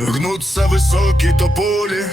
Гнуться високі тополі,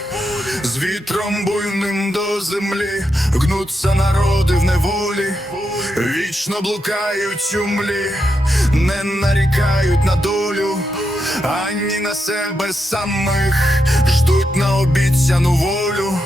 з вітром буйним до землі, гнуться народи в неволі, вічно блукають у млі, не нарікають на долю, ані на себе самих, ждуть на обіцяну волю,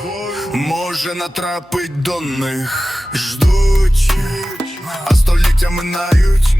може натрапить до них, ждуть, а століття минають,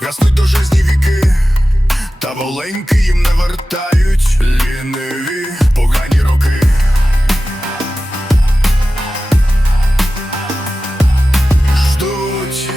гаснуть до жизні віки. Та воленьки їм не вертають ліниві погані роки. Ждуть,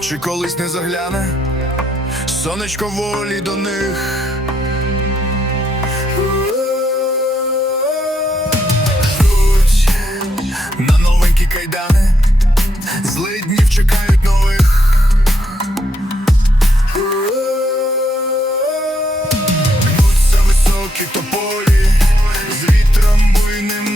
чи колись не загляне сонечко волі до них.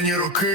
Погані роки.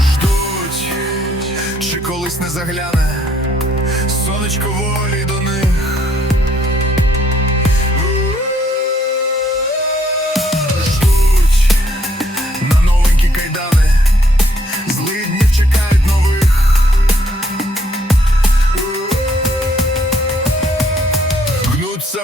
Ждуть, чи колись не загляне сонечко волі до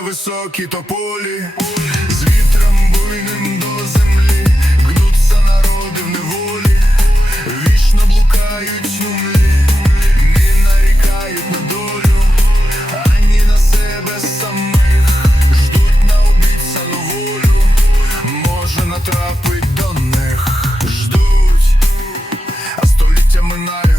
високі тополі, з вітром буйним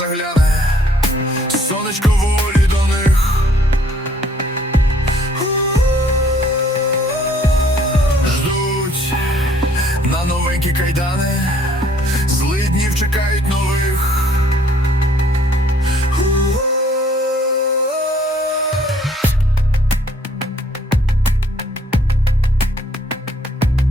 загляне. Сонечко волі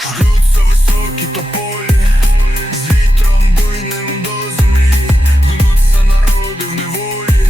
Ждуться високі тополі, з вітром буйним до землі, гнуться народи в неволі,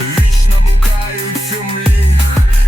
вічно блукають землі,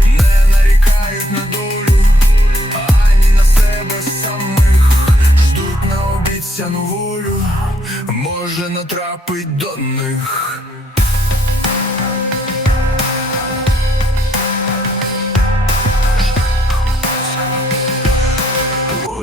не нарікають на долю, ані на себе самих, ждуть на обіцяну волю, може натрапить до них.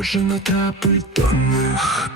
Може натрапить до них.